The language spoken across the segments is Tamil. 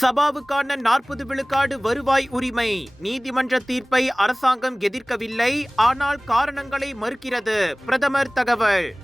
சபாவுக்கான நாற்பது விழுக்காடு வருவாய் உரிமை. நீதிமன்ற தீர்ப்பை அரசாங்கம் எதிர்க்கவில்லை. ஆனால் காரணங்களை மறுக்கிறது. பிரதமர் தகவல்.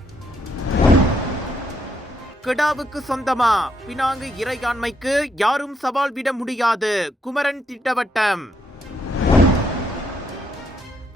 கிடாவுக்கு சொந்தமா? பினாங்கு இறையாண்மைக்கு யாரும் சவால் விட முடியாது. குமரன் திட்டவட்டம்.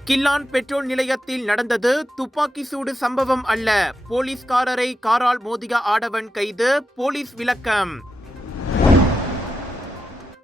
கில்லான் பெட்ரோல் நிலையத்தில் நடந்தது துப்பாக்கி சூடு சம்பவம் அல்ல. போலீஸ்காரரை காரால் மோதிய ஆடவன் கைது. போலீஸ் விளக்கம்.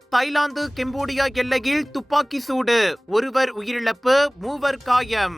தாய்லாந்து கெம்போடியா எல்லையில் துப்பாக்கி சூடு. ஒருவர் உயிரிழப்பு மூவர் காயம்.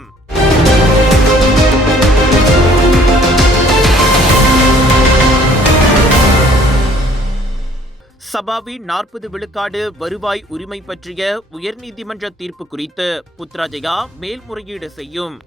சபாவின் நாற்பது விழுக்காடு வருவாய் உரிமை பற்றிய உயர்நீதிமன்ற தீர்ப்பு குறித்து புத்ராஜயா மேல்முறையீடு செய்யும்.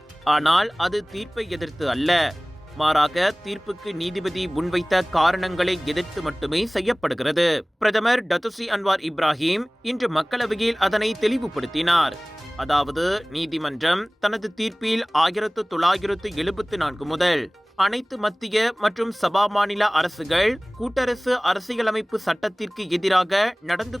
ஆனால் அது தீர்ப்பை எதிர்த்து அல்ல. மாறாக தீர்ப்புக்கு நீதிபதி முன்வைத்த காரணங்களை எதிர்த்து மட்டுமே செய்யப்படுகிறது. பிரதமர் டத்துசி அன்வார் இப்ராஹிம் இன்று மக்களவையில் அதனை தெளிவுபடுத்தினார். அதாவது நீதிமன்றம் தனது தீர்ப்பில் ஆயிரத்து தொள்ளாயிரத்து எழுபத்து நான்கு முதல் அனைத்து மத்திய மற்றும் சபா மாநில அரசுகள் கூட்டரசு அரசியலமைப்பு சட்டத்திற்கு எதிராக நடந்து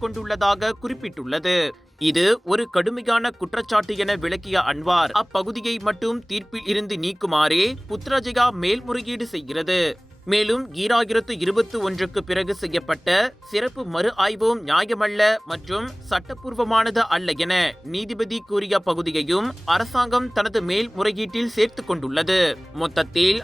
கொண்டுள்ளதாக குறிப்பிட்டுள்ளது. இது ஒரு கடுமையான குற்றச்சாட்டு என விளக்கிய அன்வார் அப்பகுதியை மட்டும் தீர்ப்பில் இருந்து நீக்குமாறே புத்ராஜயா மேல்முறையீடு செய்கிறது. மேலும் ஈராயிரத்து இருபத்தி ஒன்றுக்கு பிறகு செய்யப்பட்ட சிறப்பு மறு ஆய்வும் நியாயமல்ல மற்றும் சட்டப்பூர்வமானது அல்ல என நீதிபதி கூறிய பகுதியையும் அரசாங்கம் தனது மேல்முறையீட்டில் சேர்த்துக் கொண்டுள்ளது. மொத்தத்தில்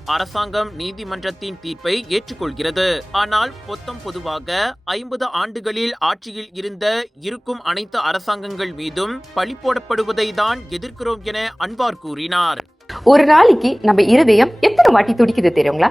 அரசாங்கம் நீதிமன்றத்தின் தீர்ப்பை ஏற்றுக்கொள்கிறது. ஆனால் மொத்தம் பொதுவாக ஐம்பது ஆண்டுகளில் ஆட்சியில் இருந்த இருக்கும் அனைத்து அரசாங்கங்கள் மீதும் பழி போடப்படுவதை தான் எதிர்க்கிறோம் என அன்பார் கூறினார். ஒரு நாளைக்கு நம்ம இருதயம் எத்தனை வாட்டி துடிக்குது தெரியுங்களா?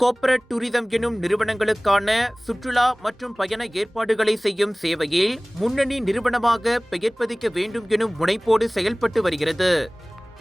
கோப்பரேட் டூரிசம் எனும் நிறுவனங்களுக்கான சுற்றுலா மற்றும் பயண ஏற்பாடுகளை செய்யும் சேவையில் முன்னணி நிறுவனமாக பெயர் பதிக்க வேண்டும் எனும் முனைப்போடு செயல்பட்டு வருகிறது.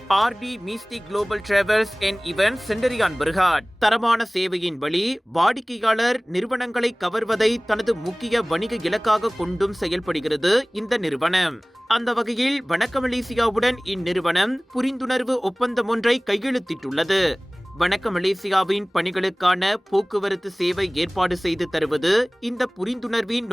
ஆர்டி மீஸ்டி குளோபல் டிராவல்ஸ் அண்ட் இவன் சென்டரியான் பர்காட். தரமான சேவையின் வழி வாடிக்கையாளர் நிறுவனங்களை கவர்வதை தனது முக்கிய வணிக இலக்காக கொண்டும் செயல்படுகிறது இந்த நிறுவனம். அந்த வகையில் வணக்க மலேசியாவுடன் இந்நிறுவனம் புரிந்துணர்வு ஒப்பந்தம் ஒன்றை கையெழுத்திட்டுள்ளது. வணக்க மலேசியாவின் பணிகளுக்கான போக்குவரத்து சேவை ஏற்பாடு செய்து தருவது இந்த புரிந்துணர்வின்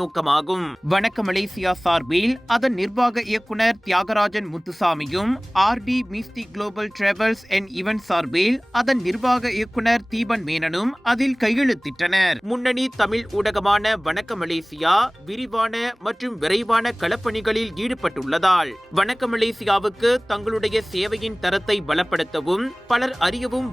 நோக்கமாகும். வணக்க மலேசியா சார்பில் அதன் நிர்வாக இயக்குனர் தியாகராஜன் முத்துசாமியும் ஆர்டி மிஸ்டி குளோபல் டிராவல்ஸ் அண்ட் இவன் சார்பில் அதன் நிர்வாக இயக்குனர் தீபன் மேனனும் அதில் கையெழுத்திட்டனர். முன்னணி தமிழ் ஊடகமான வணக்க மலேசியா விரிவான மற்றும் விரைவான களப்பணிகளில் ஈடுபட்டுள்ளதால் வணக்க மலேசியாவுக்கு தங்களுடைய சேவையின் தரத்தை பலப்படுத்தவும் பலர் அறியவும்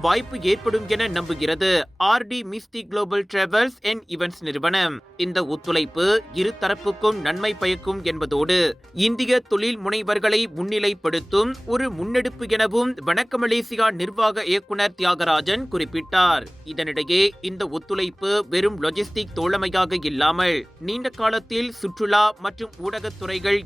வாய்ப்பு ஏற்படும் என நம்புகிறது. ஆர்டி மிஸ்டி குளோபல் டிராவல்ஸ் அண்ட் இவெண்ட்ஸ் நிறுவனம். இந்த ஒத்துழைப்பு இரு தரப்புக்கும் நன்மை பயக்கும் என்பதோடு இந்திய தொழில் முனைவர்களை முன்னிலைப்படுத்தும் ஒரு முன்னெடுப்பு எனவும் வணக்க மலேசியா நிர்வாக இயக்குனர் தியாகராஜன் குறிப்பிட்டார். இதனிடையே இந்த ஒத்துழைப்பு வெறும் லொஜிஸ்டிக் தோழமையாக இல்லாமல் நீண்ட காலத்தில் சுற்றுலா மற்றும் ஊடகத்துறைகள்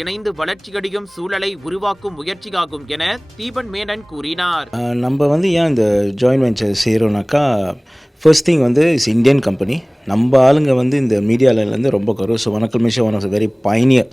இணைந்து வளர்ச்சியடையும் சூழலை உருவாக்கும் முயற்சியாகும் என தீபன் மேனன் கூறினார். நம்ம வந்து ஏன் இந்த ஜாயின் வெஞ்சர் ஃபர்ஸ்ட் திங் வந்து இஸ் இந்தியன் கம்பெனி நம்ம ஆளுங்க வந்து இந்த மீடியா லைன்லேருந்து ரொம்ப கரு ஸோ வணக்கம் mission one of very pioneer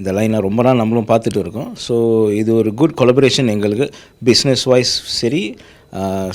இந்த லைனை ரொம்ப நாள் நம்மளும் பார்த்துட்டு இருக்கோம். ஸோ இது ஒரு குட் கொலபரேஷன் எங்களுக்கு. பிஸ்னஸ் வைஸ் சரி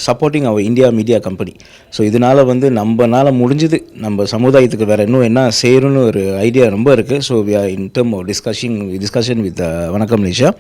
supporting our India media company so இதனால் வந்து நம்மனால் முடிஞ்சது. நம்ம சமுதாயத்துக்கு வேறு இன்னும் என்ன செய்யணும்னு ஒரு ஐடியா ரொம்ப இருக்குது so we are in term of discussing discussion with வணக்கம் நிஷா.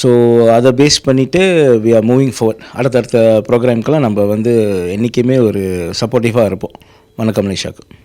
ஸோ அதை பேஸ் பண்ணிவிட்டு வி ஆர் மூவிங் ஃபோர்ட் அடுத்தடுத்த ப்ரோக்ராம்க்கெல்லாம் நம்ம வந்து என்றைக்குமே ஒரு சப்போர்ட்டிவாக இருப்போம். வணக்கம் மலேசியாவுக்கு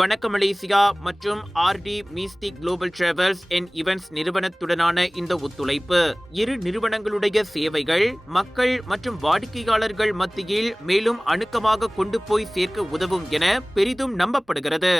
வணக்கம் மலேசியா மற்றும் ஆர்டி மீஸ்டி குளோபல் டிராவல்ஸ் அண்ட் இவென்ட்ஸ் நிறுவனத்துடனான இந்த ஒத்துழைப்பு. இரு நிறுவனங்களுடைய சேவைகள் மக்கள் மற்றும் வாடிக்கையாளர்கள் மத்தியில் மேலும் அணுக்கமாக கொண்டு போய் சேர்க்க உதவும் என பெரிதும் நம்பப்படுகிறது.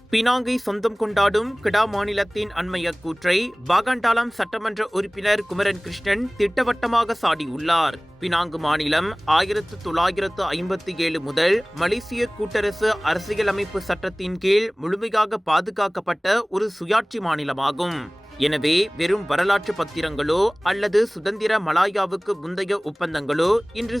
பினாங்கை சொந்தம் கொண்டாடும் கிடா மாநிலத்தின் அண்மைய கூற்றை பாகண்டாலம் சட்டமன்ற உறுப்பினர் குமரன் கிருஷ்ணன் திட்டவட்டமாக சாடியுள்ளார். பினாங்கு மாநிலம் ஆயிரத்து தொள்ளாயிரத்து ஐம்பத்தி ஏழு முதல் மலேசிய கூட்டரசு அரசியலமைப்பு சட்டத்தின் கீழ் முழுமையாக பாதுகாக்கப்பட்ட ஒரு சுயாட்சி மாநிலமாகும். எனவே வெறும் வரலாற்று பத்திரங்களோ அல்லது சுதந்திர மலாயாவுக்கு முந்தைய ஒப்பந்தங்களோ இன்று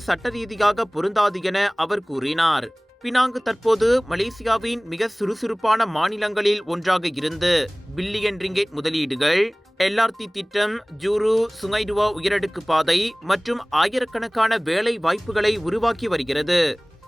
சட்ட ரீதியாக பொருந்தாது என அவர் கூறினார். பினாங்கு தற்போது மலேசியாவின் மிக சுறுசுறுப்பான மாநிலங்களில் ஒன்றாக இருந்து பில்லியன் ரிங்கெட் முதலீடுகள் எல்ஆர்டி திட்டம் ஜூரு சுங்கைடுவா உயரடுக்கு பாதை மற்றும் ஆயிரக்கணக்கான வேலை வாய்ப்புகளை உருவாக்கி வருகிறது.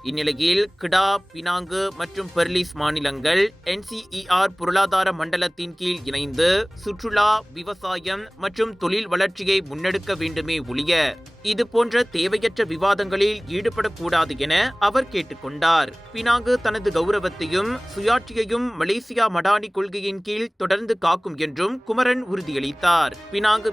இந்நிலையில் கிடா பினாங்கு மற்றும் பெர்லிஸ் மாநிலங்கள் என்சிஇஆர் பொருளாதார மண்டலத்தின் கீழ் இணைந்து சுற்றுலா விவசாயம் மற்றும் தொழில் வளர்ச்சியை முன்னெடுக்க வேண்டுமே ஒழிய இதுபோன்ற தேவையற்ற விவாதங்களில் ஈடுபடக்கூடாது என அவர் கேட்டுக்கொண்டார். பினாங்கு தனது கௌரவத்தையும் சுயாட்சியையும் மலேசியா மடானி கொள்கையின் கீழ் தொடர்ந்து காக்கும் என்றும் குமரன் உறுதியளித்தார். பினாங்கு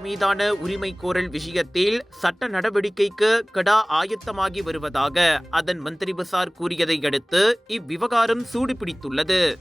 மீதான உரிமை கோரல் விஷயத்தில் சட்ட நடவடிக்கைக்கு கடா ஆயத்தமாகி வருவதாக அதன் மந்திரி பசார் கூறியதை அடுத்து இவ்விவகாரம் சூடுபிடித்துள்ளது.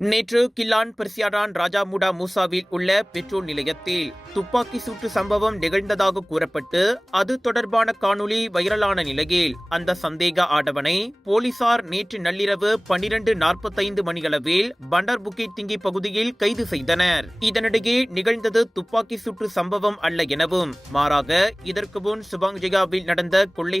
நேற்று கில்லான் பெர்சியாடான் ராஜாமுடா மூசாவில் உள்ள பெட்ரோல் நிலையத்தில் துப்பாக்கி சூட்டு சம்பவம் நிகழ்ந்ததாக கூறப்பட்டு அது தொடர்பான காணொளி வைரலான நிலையில் அந்த சந்தேக ஆடவனை போலீசார் நேற்று நள்ளிரவு பனிரெண்டு நாற்பத்தைந்து மணியளவில் பண்டர் புக்கிட் திங்கி பகுதியில் கைது செய்தனர். இதனிடையே நிகழ்ந்தது துப்பாக்கி சூட்டு சம்பவம் அல்ல எனவும் மாறாக இதற்கு முன் சுபாங்ஜிகாவில் நடந்த கொள்ளை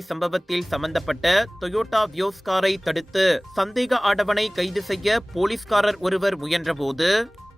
சம்பவத்தில் சம்பந்தப்பட்ட டொயோட்டா வியோஸ்காரை தடுத்து சந்தேக ஆடவனை கைது செய்ய போலீஸ்காரர் ஒருவர் முயன்றபோது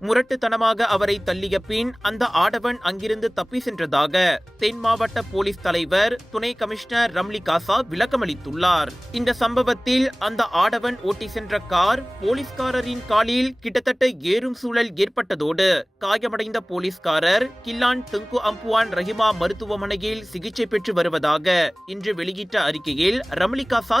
முரட்டுத்தனமாக அவரை தள்ளிய பின் அந்த ஆடவன் அங்கிருந்து தப்பி சென்றதாக தென் மாவட்ட போலீஸ் தலைவர் துணை கமிஷனர் ரம்லி காசா விளக்கமளித்துள்ளார். இந்த சம்பவத்தில் அந்த ஆடவன் ஓட்டி சென்ற கார் போலீஸ்காரரின் காலில் கிட்டத்தட்ட ஏறும் சூழல் ஏற்பட்டதோடு காயமடைந்த போலீஸ்காரர் கில்லான் துங்கு அம்புவான் ரஹிமா மருத்துவமனையில் சிகிச்சை பெற்று வருவதாக இன்று வெளியிட்ட அறிக்கையில் ரம்லி காசா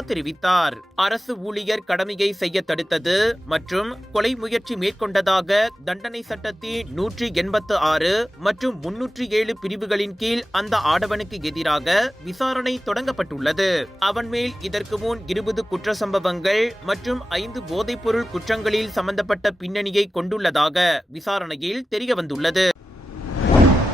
தெரிவித்தார். அரசு ஊழியர் கடமையை செய்ய தடுத்தது மற்றும் கொலை முயற்சி மேற்கொண்டதாக தண்டனை சட்டத்தின் நூற்றி எண்பத்து ஆறு மற்றும் முன்னூற்றி ஏழு பிரிவுகளின் கீழ் அந்த ஆடவனுக்கு எதிராக விசாரணை தொடங்கப்பட்டுள்ளது. அவன் மேல் இதற்கு முன் இருபது குற்ற சம்பவங்கள் மற்றும் ஐந்து போதைப்பொருள் குற்றங்களில் சம்பந்தப்பட்ட பின்னணியை கொண்டுள்ளதாக விசாரணையில் தெரியவந்துள்ளது.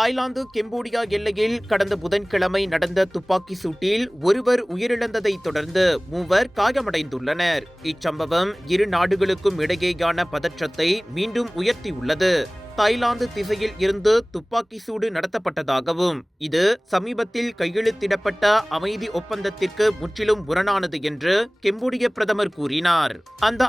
தாய்லாந்து கெம்போடியா எல்லையில் கடந்த புதன்கிழமை நடந்த துப்பாக்கி சூட்டில் ஒருவர் உயிரிழந்ததை தொடர்ந்து மூவர் காயமடைந்துள்ளனர். இச்சம்பவம் இரு நாடுகளுக்கும் இடையேயான பதற்றத்தை மீண்டும் உயர்த்தியுள்ளது. தாய்லாந்து திசையில் இருந்து துப்பாக்கி சூடு நடத்தப்பட்டதாகவும் இது சமீபத்தில் கையெழுத்திடப்பட்ட அமைதி ஒப்பந்தத்திற்கு முற்றிலும் முரணானது என்று கெம்போடிய பிரதமர் கூறினார். அந்த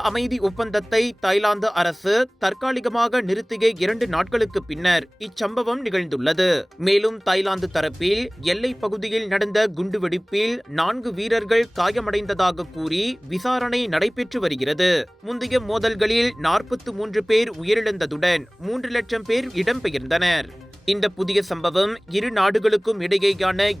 அமைதி ஒப்பந்தத்தை தாய்லாந்து அரசு தற்காலிகமாக நிறுத்திய இரண்டு நாட்களுக்கு பின்னர் இச்சம்பவம் நிகழ்ந்துள்ளது. மேலும் தாய்லாந்து தரப்பில் எல்லை பகுதியில் நடந்த குண்டுவெடிப்பில் நான்கு வீரர்கள் காயமடைந்ததாக கூறி விசாரணை நடைபெற்று வருகிறது. முந்தைய மோதல்களில் நாற்பத்தி மூன்று பேர் உயிரிழந்ததுடன் மூன்று லட்சம் பேர் இடம்பெயர்ந்தனர். இந்த புதிய சம்பவம் இரு நாடுகளுக்கும் இடையேயான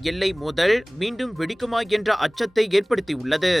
எல்லை மோதல் மீண்டும் வெடிக்குமா என்ற அச்சத்தை ஏற்படுத்தியுள்ளது.